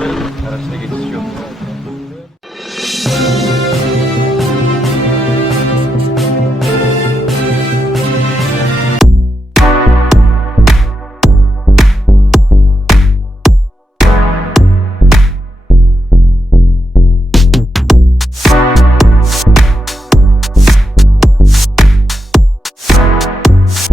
Çocukların arasına geçiş yok.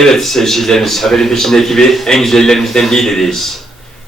Evet sevgililerimiz, haberin peşinde ekibi en güzellerimizden Niğde'deyiz.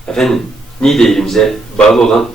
Efendim, Niğde ilimize bağlı olan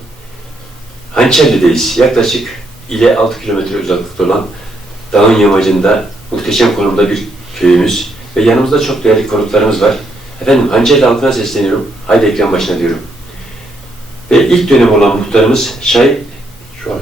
Hançerli'deyiz. Yaklaşık ile 6 kilometre uzaklıkta olan dağın yamacında muhteşem konumda bir köyümüz ve yanımızda çok değerli konuklarımız var. Efendim Hançerli halkına sesleniyorum. Haydi ekran başına diyorum. Ve ilk dönem olan muhtarımız Şahin, Şu an.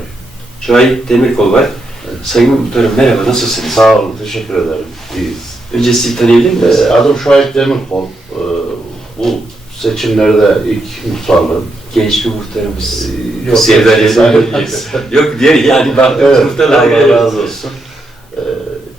Şahin Demirkol var. Sayın Muhtarım merhaba, nasılsınız? Sağ olun, teşekkür ederim. İyiyiz. Önce sizi tanıyabilir miyiz? Ee, adım Şahit Demirkol. Ee, bu seçimlerde ilk muhtarlığım. Genç bir muhtarımız. Ee, yok, sayılmaz. Yok diğer yani bak evet, muhtarlar Allah yani. razı olsun. Ee,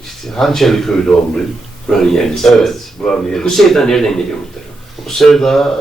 işte Hançeli köyü doğumluyum. Buranın yerlisi. Evet, buranın yeri. Bu sevda nereden geliyor muhtarım? Bu sevda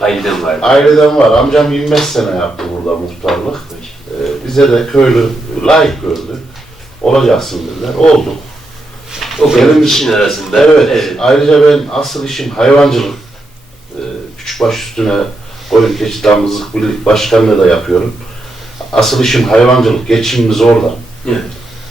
Aileden var. e, aileden var. Amcam 25 sene yaptı burada muhtarlık. Ee, bize de köylü layık gördü. Olacaksın dediler. Olduk. Benim işin arasında. Evet. Ayrıca ben asıl işim hayvancılık. Ee, küçükbaş üstüne koyun keçi damızlık birlik başkanlığı da yapıyorum. Asıl işim hayvancılık. Geçimimiz orada. Evet.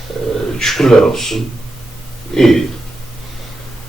Ee, şükürler olsun. İyi.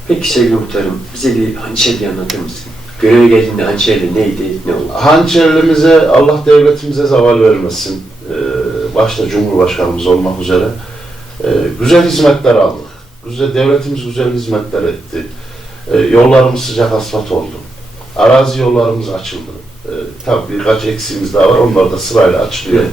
Peki sevgili muhtarım, bize bir hançerli anlatır mısın? Göreve geldiğinde hançerli neydi, ne oldu? Hançerlimize Allah devletimize zeval vermesin. Ee, başta Cumhurbaşkanımız olmak üzere. Ee, güzel hizmetler aldık. Güzel, devletimiz güzel hizmetler etti. Ee, yollarımız sıcak asfalt oldu. Arazi yollarımız açıldı. Ee, tabii birkaç eksiğimiz daha var. Onlar da sırayla açılıyor. Evet.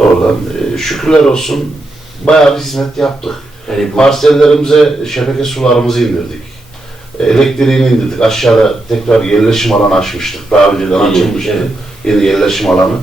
Oradan e, şükürler olsun bayağı bir hizmet yaptık. Yani bu Parsellerimize şebeke sularımızı indirdik. E, Elektriğini indirdik. Aşağıda tekrar yerleşim alanı açmıştık. Daha önceden açılmıştı. evet. Yeni yerleşim alanı.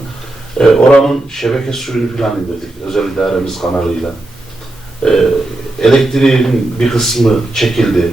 E, oranın şebeke suyunu falan indirdik. Özel idaremiz kanalıyla. E, elektriğin bir kısmı çekildi.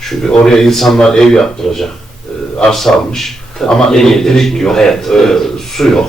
Çünkü oraya insanlar ev yaptıracak. E, arsa almış. Tabii, Ama yeni elektrik yok. hayat, e, evet. su yok.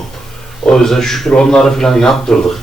O yüzden şükür onları falan yaptırdık.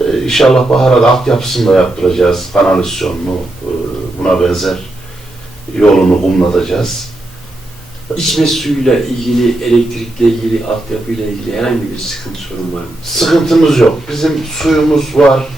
Ee, İnşallah bahara da altyapısını da yaptıracağız. Kanalizasyonunu, e, buna benzer yolunu kumlatacağız. içme suyuyla ilgili, elektrikle ilgili, altyapıyla ilgili herhangi bir sıkıntı sorun var mı? Sıkıntımız yok. Bizim suyumuz var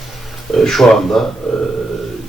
e, şu anda. E,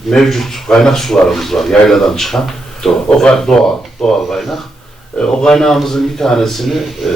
mevcut kaynak sularımız var yayladan çıkan. Doğru. O doğal, doğal kaynak. E, o kaynağımızın bir tanesini e,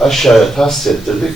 aşağıya tahsis ettirdik.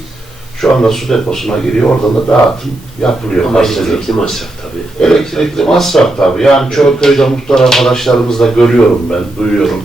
Şu anda su deposuna giriyor. Oradan da dağıtım yapılıyor. Ama elektrikli masraf tabii. Elektrikli masraf tabii. Yani çoğu köyde muhtar arkadaşlarımızla görüyorum ben, duyuyorum.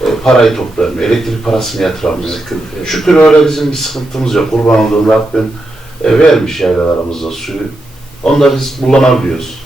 E, parayı toplarım, elektrik parasını yatıramıyor. Sıkıntı. evet. Şükür öyle bizim bir sıkıntımız yok. Kurban olduğum Rabbim e, vermiş yaylalarımızda suyu. Da biz kullanabiliyoruz.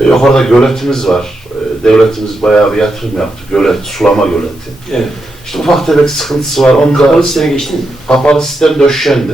E, yok orada göletimiz var. E, devletimiz bayağı bir yatırım yaptı. Gölet, sulama göleti. Evet. İşte ufak tefek sıkıntısı var. Onu da Kapalı sisteme geçtiniz mi? kapalı sistem döşendi.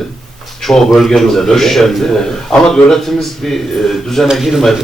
Çoğu bölgemize döşendi. Evet. Ama göletimiz bir e, düzene girmedi.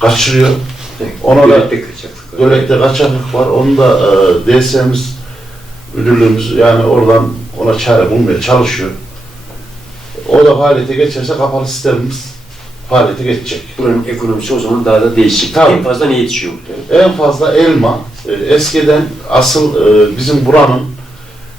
Kaçırıyor. Ona da- Gölette kaçaklık var. Gölekte kaçaklık var. Onu da e, DS'miz, müdürlüğümüz yani oradan ona çare bulmaya çalışıyor. O da faaliyete geçerse kapalı sistemimiz faaliyete geçecek. Buranın ekonomisi o zaman daha da değişik. Tabii. En fazla ne yetişiyor muhtarım? En fazla elma. E, eskiden asıl e, bizim buranın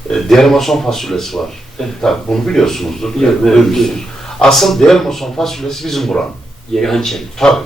e, dermason fasulyesi var. Evet. Tabii bunu biliyorsunuzdur. Biliyorum, evet, biliyorum. Asıl dermason fasulyesi bizim buranın. Yeri hançerli. Tabii.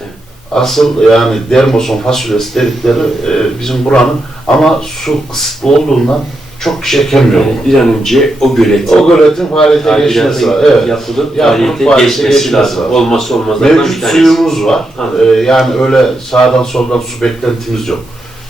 Evet. Asıl yani dermoson fasulyesi dedikleri e, bizim buranın ama su kısıtlı olduğundan çok ekemiyor. Yani bir an önce o göletin O göletin faaliyete geçmesi tadilatı Evet. yapılıp faaliyete faaliyete geçmesi geçmesi lazım. lazım. Olmazsa olmazlardan bir Mevcut tanesi. suyumuz var. Ee, yani öyle sağdan soldan su beklentimiz yok.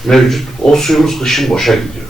Mevcut. O suyumuz kışın boşa gidiyor.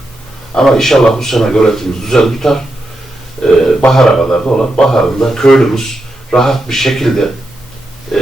Ama inşallah bu sene göletimiz güzel tutar. Ee, bahara kadar da olur. Baharında köylümüz rahat bir şekilde e,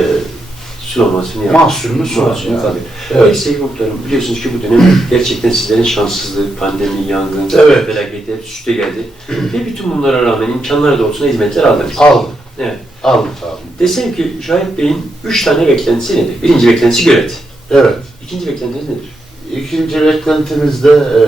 Sulamasını yapmak. mahsulünü. Mahsulünü Yani. tabii. Evet. Evet. Sevgili muhtarım, biliyorsunuz ki bu dönem gerçekten sizlerin şanssızlığı, pandemi, yangın, Evet. felaketler üst üste geldi. Ve bütün bunlara rağmen imkanlar da olsun hizmetler aldınız. Aldık. Evet. Aldık abi. Desem ki Şahit Bey'in üç tane beklentisi nedir? Birinci beklentisi gölet. Evet. İkinci beklentiniz nedir? İkinci beklentimizde e,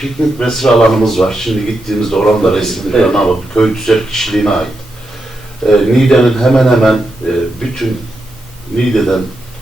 piknik mesire alanımız var. Şimdi gittiğimizde oranın da resmini Evet. alıp köy tüzel kişiliğine ait. E, Niğde'nin hemen hemen e, bütün Niğde'den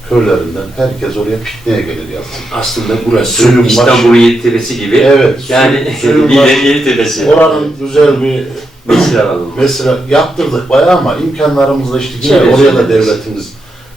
köylerinden herkes oraya pikniğe gelir yazın. Aslında burası Suyun İstanbul'un tepesi gibi. Evet. Yani suyun Niğde'nin başı- tepesi. Oranın güzel bir Mesir alalım. mesela yaptırdık bayağı ama imkanlarımızla işte yine Evet, oraya da evet. devletimiz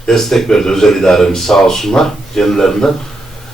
destek verdi. Özel idaremiz sağ olsunlar kendilerinden.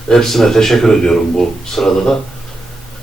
Hepsine teşekkür ediyorum bu sırada da.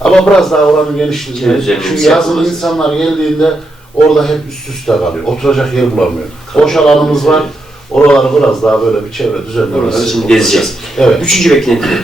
Ama biraz daha oranın genişliği. Evet, üzerine Çünkü yazın olması. insanlar geldiğinde orada hep üst üste kalıyor. Oturacak yer bulamıyor. Boş alanımız var. Oraları biraz daha böyle bir çevre düzenlemesi. Şimdi gezeceğiz. Evet. Üçüncü beklenti nedir?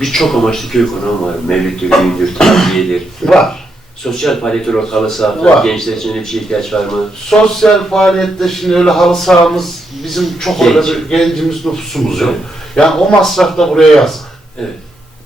Bir çok amaçlı köy konuğum var. Mevlüttür, düğündür, tabiyedir. Var. Sosyal faaliyetler olarak halı saha falan, Var. gençler için öyle bir şeye ihtiyaç var mı? Sosyal faaliyette şimdi öyle halı sahamız bizim çok öyle Genç. bir gencimiz nüfusumuz yok. Evet. Yani o masraf da buraya yazık. Evet.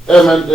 Hemen e,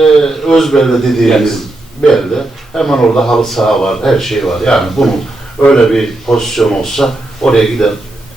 Özbel'de dediğimiz belde hemen orada halı saha var, her şey var. Yani bunun öyle bir pozisyon olsa oraya giden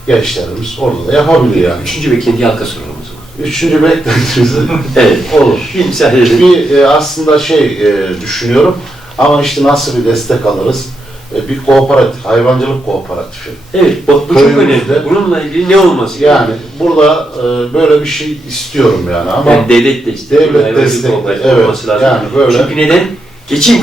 gençlerimiz orada da yapabilir yani. Üçüncü beklenti halka o zaman. Üçüncü beklentimiz Evet. olur. Bir. Bir e, aslında şey e, düşünüyorum ama işte nasıl bir destek alırız? E, bir kooperatif, hayvancılık kooperatifi. Evet, bak bu çok Köyümüzde- önemli. Bununla ilgili ne olması Yani burada e, böyle bir şey istiyorum yani ama Yani devlet destek, Devlet hayvancılık destek, evet. olması lazım. Yani böyle- Çünkü neden? Geçim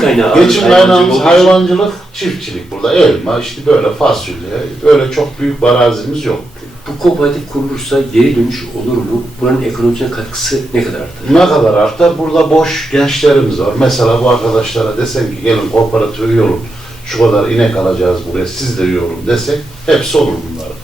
kaynağı. geçim kaynağımız hayvancılık, çiftçilik burada. Elma, işte böyle fasulye, böyle çok büyük bir arazimiz yok. Bu kooperatif kurulursa geri dönüş olur mu? Buranın ekonomisine katkısı ne kadar artar? Ne kadar artar? Burada boş gençlerimiz var. Mesela bu arkadaşlara desen ki gelin kooperatife üye olun. Şu kadar inek alacağız buraya, siz de üye olun desek hepsi olur bunların.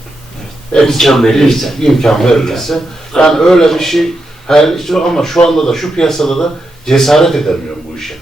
Hepsi İmkan verilirse. im- imkan verilirse. Yani öyle bir şey hayal istiyorum ama şu anda da şu piyasada da cesaret edemiyorum bu işe.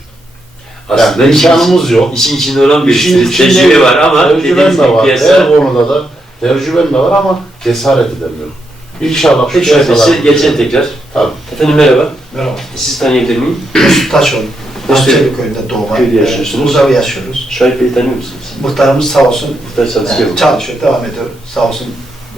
Aslında yani imkanımız yok. işin içinde olan bir İşin tecrübe var ama dediğiniz de gibi var. piyasa... Her konuda da tecrübem de var ama cesaret edemiyorum. İnşallah şu Peki piyasalar... size geleceğim tekrar. Tabii. Efendim merhaba. Merhaba. Sizi tanıyabilir miyim? Mesut Taşoğlu. Bahçeli köyünde doğma. Köyde yaşıyorsunuz. Burada yaşıyoruz. Şahit Bey'i tanıyor musunuz? Muhtarımız sağ olsun Muhtar çalışıyor e, çalışıyor, devam ediyor. Sağ olsun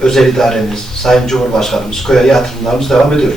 özel idaremiz, Sayın Cumhurbaşkanımız, köye yatırımlarımız devam ediyor.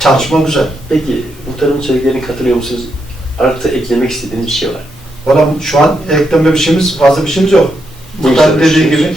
Çalışma güzel. Peki muhtarımın söylediklerine katılıyor musunuz? Artı eklemek istediğiniz bir şey var. Valla şu an ekleme bir şeyimiz, fazla bir şeyimiz yok. Muhtar İnşallah dediği işimiz. gibi.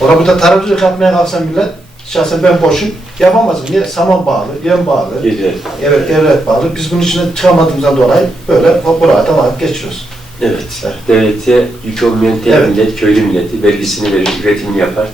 Valla burada tarımcılık yapmaya kalksam bile şahsen ben boşum. Yapamazım. Niye? Saman bağlı, yem bağlı. Geliyor. Evet, devlet bağlı. Biz bunun içinden çıkamadığımızdan dolayı böyle buraya tamam geçiyoruz. Evet. Evet. Devlete yük olmayan tek Evet. millet, köylü milleti vergisini verir, üretimini yapar,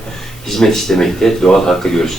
hizmet istemekte doğal hakkı görür.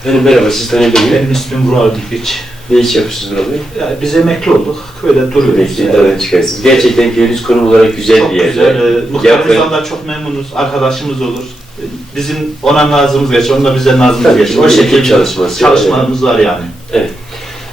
Efendim merhaba, siz tanıyabilir miyim? Benim ismim Vural Dikiç. Ne iş yapıyorsunuz Murat Bey? Yani biz emekli olduk. Köyde duruyoruz. Bekleyin, Yani. çıkarsınız. Gerçekten köyünüz konum olarak güzel Çok bir yer. güzel. Yapın. Muhtarımızdan da çok memnunuz. Arkadaşımız olur. Ee, Bizim ona nazımız geçer, onun da bize nazımız Tabii geçer. ki, o şekilde çalışması. Çalışmalarımız var yani. Evet,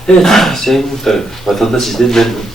Sayın Muhtarım, vatanda sizden memnun.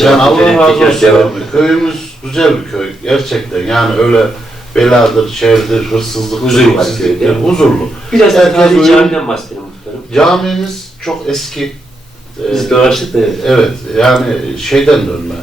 Yani Allah razı olsun. abi. Köyümüz güzel bir köy gerçekten. Yani öyle beladır, şerdir, hırsızlık, Huzur var köyde. Huzurlu. Biraz da Herkes tarihi uyum- camiden bahsedelim Muhtarım. Camimiz çok eski. Biz dolaştık da evet, yani şeyden dönme.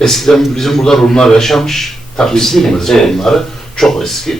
Eskiden bizim burada Rumlar yaşamış. Tabii biz evet. bunları. Çok eski.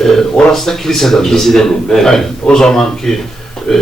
Ee, orası da kiliseden kiliseden dönme. Evet. Aynen. O zamanki e,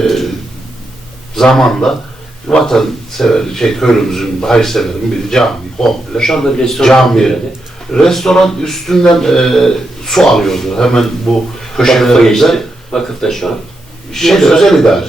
zamanda vatansever, şey köylümüzün hayırseverin bir cami komple. Şu anda bir restoran Cami. herhalde. Restoran üstünden e, su alıyordu hemen bu Vakıfa köşelerinde. geçti. Vakıfta şu an. Şey, özel idare.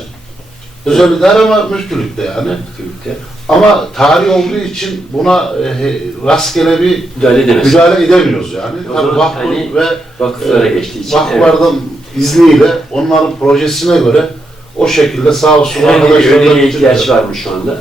Özel idare ama müftülükte yani. Türk'te. Ama tarih olduğu için buna e, rastgele bir Müdahale edemez. müdahale edemiyoruz yani. O Tabii vakfın hani ve Vakıflara e, geçtiği için. Evet. vakıflardan izniyle onların projesine göre o şekilde sağ olsun Herhangi bir arkadaşlar da öneriye getirdiler. ihtiyaç var mı şu anda?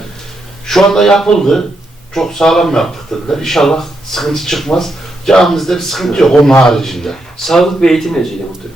Şu anda yapıldı. çok sağlam yaptık dediler. İnşallah sıkıntı çıkmaz. Camimizde bir sıkıntı yok onun haricinde. Sağlık ve eğitim ne düzeyde muhtarım?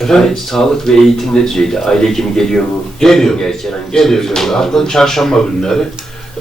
Efendim? Ay- Sağlık ve eğitim ne düzeyde? Aile hekimi geliyor mu? Geliyor. Gerçi herhangi bir Geliyor sorun? Hatta çarşamba günleri.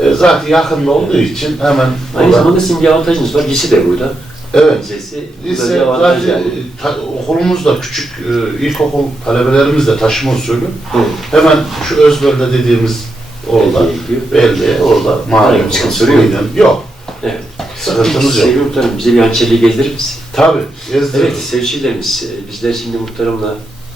E, zaten yakında olduğu için hemen Aynı orada- zamanda sizin bir avantajınız var. Lise de burada. Evet. Lisesi. Lise avantaj zaten yani. ta, okulumuz da küçük e, ilkokul talebelerimiz de taşıma usulü. Evet. Hemen şu Özböl'de dediğimiz orada Belediye gidiyor. belli orada mahalle Herhangi bir sıkıntı yok. Yok. Evet. Sıkıntımız yok. Sevgili muhtarım bize bir hançerliği gezdirir misin? Tabii. Gezdiririz. Evet sevgililerimiz, e, bizler şimdi muhtarımla,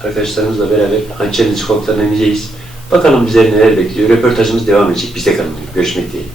arkadaşlarımızla beraber hançerin sokaklarına ineceğiz. Bakalım bizleri neler bekliyor. Röportajımız devam edecek. Bizde kalın. Görüşmek dileğiyle.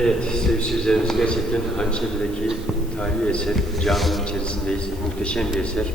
Evet, sevgili seyircilerimiz gerçekten Hançeri'deki tarihi eser, caminin içerisindeyiz. Muhteşem bir eser.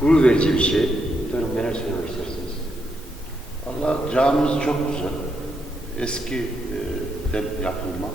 Gurur verici bir şey. Muhtarım neler söylemek istersiniz? Allah camimiz çok güzel. Eski e, de yapılma.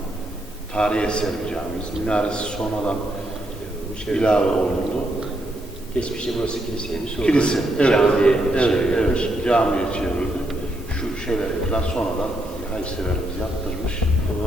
Tarihi eser bir camimiz. Minaresi sonradan ilave olundu. Geçmişte burası kiliseymiş. sonra Kilise. Evet. Camiye evet, çevrilmiş. evet. Camiye çevrildi. Şu şeyleri falan sonradan hayırseverimiz yaptırmış.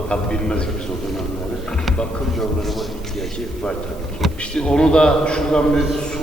Tabi bilmezdik biz o dönemleri. Bakım yollarına ihtiyacı var tabii ki. İşte onu da şuradan bir su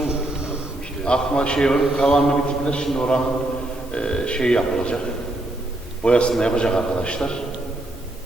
akma şey var, tavanını bitirdiler. Şimdi oranın e, şey yapılacak. Boyasını da yapacak arkadaşlar.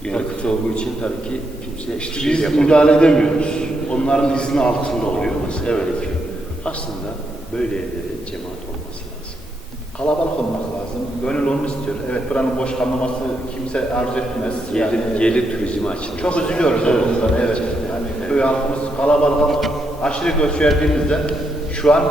Yani Yakıt olduğu için tabii ki kimse işte biz yapamaz. müdahale edemiyoruz. Onların izni altında oluyor. Evet. Aslında böyle evlere cemaat olması lazım. Kalabalık olmak lazım. Gönül onu istiyor. Evet buranın boş kalmaması kimse arzu etmez. Yerli, Yani, yerli turizmi açılması. çok üzülüyoruz o konuda. Evet. Yani köy halkımız kalabalık aşırı göç verdiğimizde şu an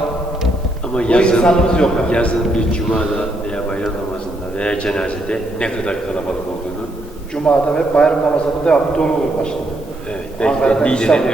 Ama O yazın, insanımız yok yani. yazın bir cumada veya bayram namazında veya cenazede ne kadar kalabalık olduğunu Cuma'da ve bayram namazında devamlı dolu olur başladı. evet, evet,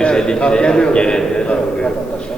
özellikle tabii geliyorlar. genelde Tabii, vatandaşlar.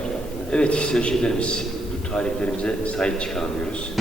Evet sevgililerimiz bu tarihlerimize sahip çıkalım diyoruz.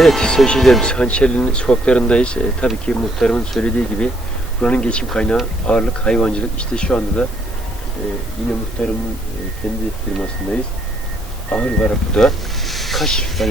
Evet seyircilerimiz Hançerli'nin sokaklarındayız. E, tabii ki muhtarımın söylediği gibi buranın geçim kaynağı ağırlık hayvancılık. İşte şu anda da e, yine muhtarımın e, kendi firmasındayız. Ahır var burada. Kaç tane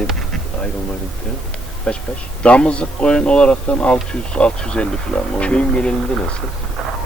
hayvan var muhtarım? Kaç kaç? Damızlık koyun olaraktan 600-650 falan koyun. Köyün genelinde nasıl?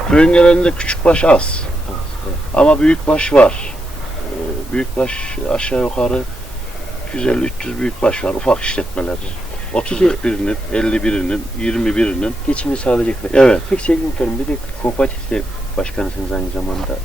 Köyün genelinde küçükbaş az. Az, evet. Ama büyükbaş var. Ee, Büyükbaş aşağı yukarı 250-300 büyükbaş var. Ufak işletmeler. 30 birinin, 50 birinin, 20 birinin. Geçimini sağlayacaklar. Evet. Peki sevgili muhtarım bir de kooperatifte başkanısınız aynı zamanda.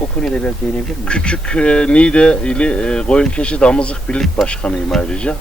O konuya da biraz değinebilir miyim? Küçük e, Niğde ili e, Koyun Keçi Damızlık Birlik Başkanıyım ayrıca.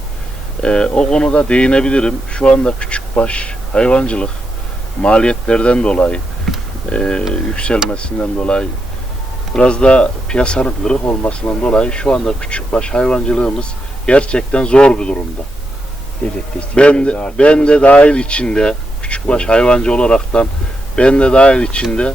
E, o konuda değinebilirim. Şu anda küçükbaş hayvancılık maliyetlerden dolayı e, yükselmesinden dolayı biraz da piyasanın kırık olmasından dolayı şu anda küçükbaş hayvancılığımız gerçekten zor bir durumda. Devlet desteği Ben de, ben de dahil içinde küçükbaş hayvancı olaraktan ben de dahil içinde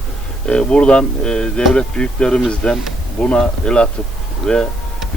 e, buradan e, devlet büyüklerimizden buna el atıp ve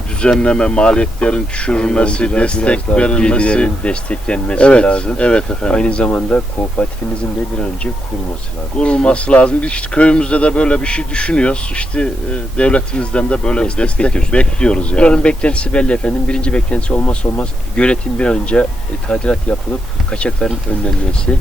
düzenleme maliyetlerin düşürülmesi, Hayvancılar destek biraz daha verilmesi. desteklenmesi Evet, lazım. evet efendim. Aynı zamanda kooperatifinizin de bir an önce kurulması lazım. Kurulması lazım. Biz işte köyümüzde de böyle bir şey düşünüyoruz. İşte e, devletimizden de böyle Destek bir destek bekliyoruz. bekliyoruz yani. Buranın beklentisi belli efendim. Birinci beklentisi olmazsa olmaz göletin bir an önce e, tadilat yapılıp kaçakların önlenmesi,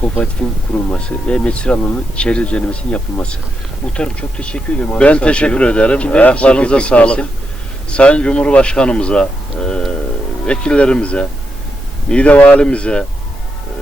kooperatifin kurulması ve mesir alanının çevre düzenlemesinin yapılması. Muhtarım çok teşekkür ederim. Ben Ağzınıza teşekkür sağlık. ederim. Ayaklarınıza teşekkür etmek sağlık. istersin? Sayın Cumhurbaşkanımıza, e, vekillerimize, Niğde Valimize, e,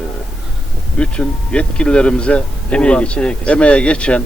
bütün yetkililerimize, Emeğe buradan geçen herkes. emeğe geçen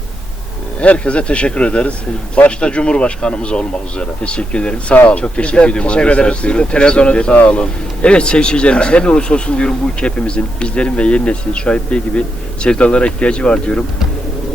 herkese teşekkür ederiz. Başta Cumhurbaşkanımız olmak üzere. Teşekkür ederim. Sağ olun. Çok teşekkür ediyorum. teşekkür ederiz. Siz de Teşekkürler. Sağ olun. Evet sevgili seyircilerimiz her ne olursa olsun diyorum bu ülke hepimizin, bizlerin ve yeni neslin Şahip Bey gibi sevdalara ihtiyacı var diyorum.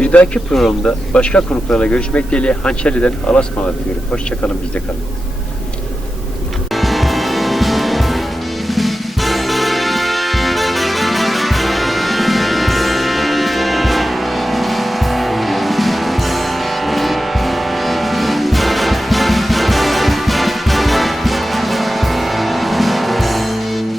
Bir dahaki programda başka konuklarla görüşmek dileğiyle Hançerli'den Alasmalar diyorum. Hoşçakalın bizde kalın.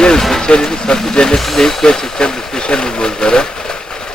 Sevgilerimiz, Hançerli'nin saklı cennetindeyiz. Gerçekten muhteşem bir manzara.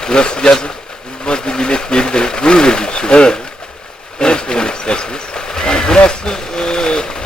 Burası yazın bulunmaz bir nimet diyebilirim. Gurur verici bir şey. Evet. Neler söylemek istersiniz? Yani burası e,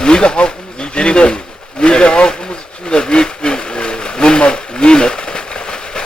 Niğde halkımız için de. Niğde Evet. halkımız için de büyük bir e, bulunmaz nimet.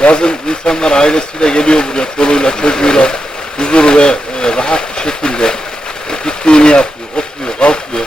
Yazın insanlar ailesiyle geliyor buraya, çoluğuyla, çocuğuyla huzur ve e, rahat bir şekilde pikniğini yapıyor, oturuyor, kalkıyor.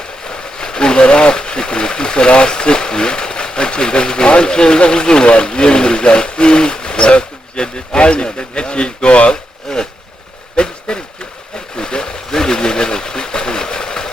Burada rahat bir şekilde kimse rahatsız etmiyor. Hançerli'de huzur var. Hançeri'de huzur var diyebiliriz yani. Suyumuz güzel. Cennet. Aynen. Gerçekten her şey doğal. Evet. Ben isterim ki her köyde böyle bir yerler olsun.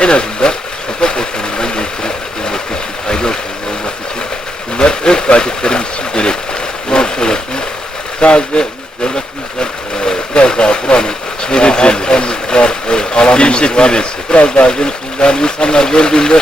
En azından sokak ortamından gençlerin kurtulması için, aile ortamının olması için bunlar örf adetlerimiz için gerek. Doğru söylüyorsunuz. Sadece devletimizden e, biraz daha buranın Çevre düzenlemesi. var, e, alanımız var. Biraz daha genişletilmesi. Yani insanlar geldiğinde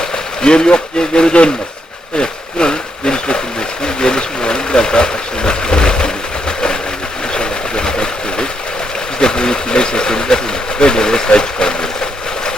yer yok diye geri dönmez. Evet, buranın genişletilmesi, yerleşim alanının biraz daha açılması gerektiğini İnşallah bu dönemde tutuyoruz. Biz de bu yetkilileri seslerimiz zaten böyle yerlere sahip çıkalım diyoruz.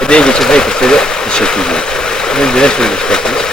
Emeğe geçen herkese de teşekkür ediyorum. Sizin neler söylemek istersiniz?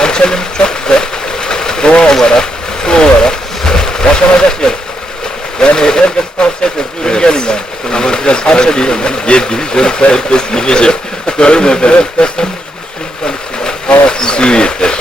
Hançerlimiz çok güzel. Doğa olarak, su olarak yaşanacak yer. Yani herkes tavsiye ediyoruz. Buyurun Evet. gelin yani. Ama biraz diyorum ben. yer gibi yoksa herkes yiyecek. Doğru mu efendim? Evet, beslenmiş bir suyumuzdan içiyorlar. Havasından. Su yeter.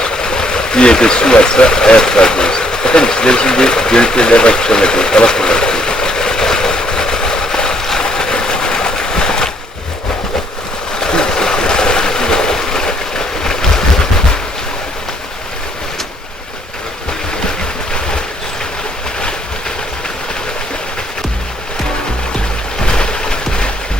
Bir yerde su varsa hayat var diyoruz. Efendim sizler şimdi görüntülerle bakışlarla yapıyoruz. Alasmalar yapıyoruz.